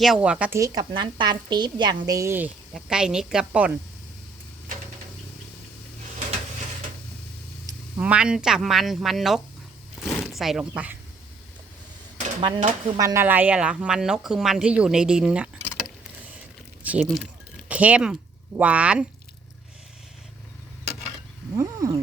เคี่ยวหัวกะทิกับน้ำตาลปี๊บอย่างดีแล้วไก่นี้เกลือป่น มันจ้ะมันมันนก ใส่ลงไป มันนกคือมันอะไรอะล่ะ มันนกคือมันที่อยู่ในดินนะชิมเค็ม หวาน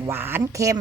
หวานเค็ม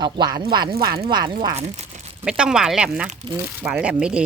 ออกหวานหวานหวานหวานหวาน ไม่ต้องหวานแหลมนะหวานแหลมไม่ดี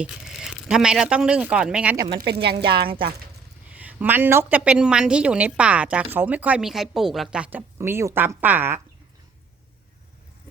ทำไมเราต้องนึ่งก่อนไม่งั้นเดี๋ยวมันเป็นยางๆจ้ะมันนกจะเป็นมันที่อยู่ในป่าจ้ะเขาไม่ค่อยมีใครปลูกหรอกจ้ะจะมีอยู่ตามป่า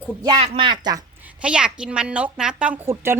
ขุดยากมากจ้ะถ้าอยากกินมันนกนะ ต้องขุดจน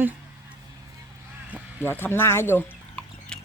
เดี๋ยวทำหน้าให้ดู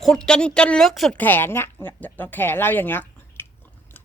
ขุดจนจนลึกสุดแขนเนี่ยเนี่ยแขนเราอย่างเงี้ย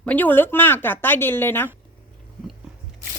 มันอยู่ลึกมากจ้ะใต้ดินเลยนะ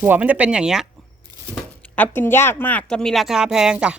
หัวมันจะเป็นอย่างเงี้ย เอากินยากมากจะมีราคาแพงจ้ะ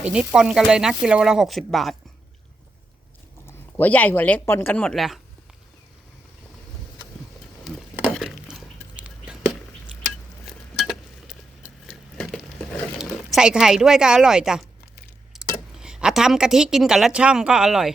อันนี้ปนกันเลยนะกิโลละหกสิบบาท หัวใหญ่หัวเล็กปนกันหมดเลยใส่ไข่ด้วยก็อร่อยจ้ะอาทำกะทิกินกับละช่องก็อร่อย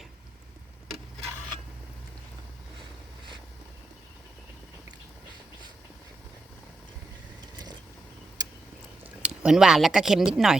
หวานหวานๆแล้วก็เค็มนิดหน่อย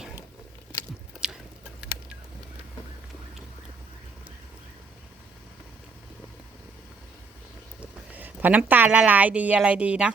พอน้ำตาลละลายดีอะไรดีนะ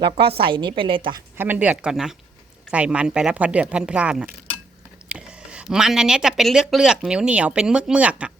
แล้วก็ใส่นี้ไปเลยจ้ะ ให้มันเดือดก่อนนะ ใส่มันไปแล้วพอเดือดพันพลานๆอะ มันอันนี้จะเป็นเลือกเลือกเหนียวเหนียวเป็นเมือกเมือกๆอะ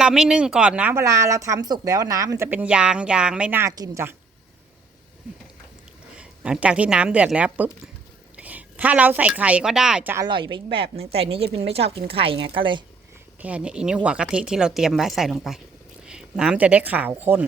เราไม่นึ่งก่อนนะ เวลาเราทำสุกแล้วน้ำมันจะเป็นยางยางไม่น่ากินจ้ะหลังจากที่น้ำเดือดแล้วปุ๊บถ้าเราใส่ไข่ก็ได้จะอร่อยไปอีกแบบนึงแต่นี้ยายพินไม่ชอบกินไข่ไงก็เลย แค่นี้อันนี้หัวกะทิที่เราเตรียมไว้ใส่ลงไป น้ำจะได้ขาวข้น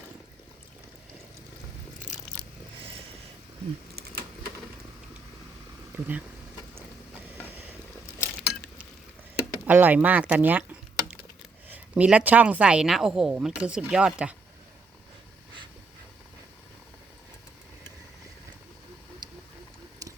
ดูนะ อร่อยมากตอนเนี้ย มีลัดช่องใส่นะ โอ้โห มันคือสุดยอดจ้ะ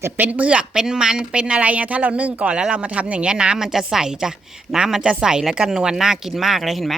จะเป็นเผือกเป็นมันเป็นอะไรเนี่ยถ้าเรานึ่งก่อนแล้วเรามาทำอย่างเงี้ยน้ำมันจะใสจ้ะ น้ำมันจะใสแล้วก็นวลน่ากินมากเลยเห็นไหม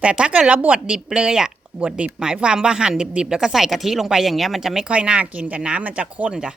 แต่ถ้าเกิดเราบวชดิบเลยอะบวชดิบหมายความว่าหั่นดิบๆ แล้วก็ใส่กะทิลงไปอย่างเงี้ยมันจะไม่ค่อยน่ากินแต่น้ำมันจะข้นจ้ะ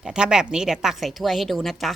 แต่ถ้าแบบนี้เดี๋ยวตักใส่ถ้วยให้ดูนะจ๊ะ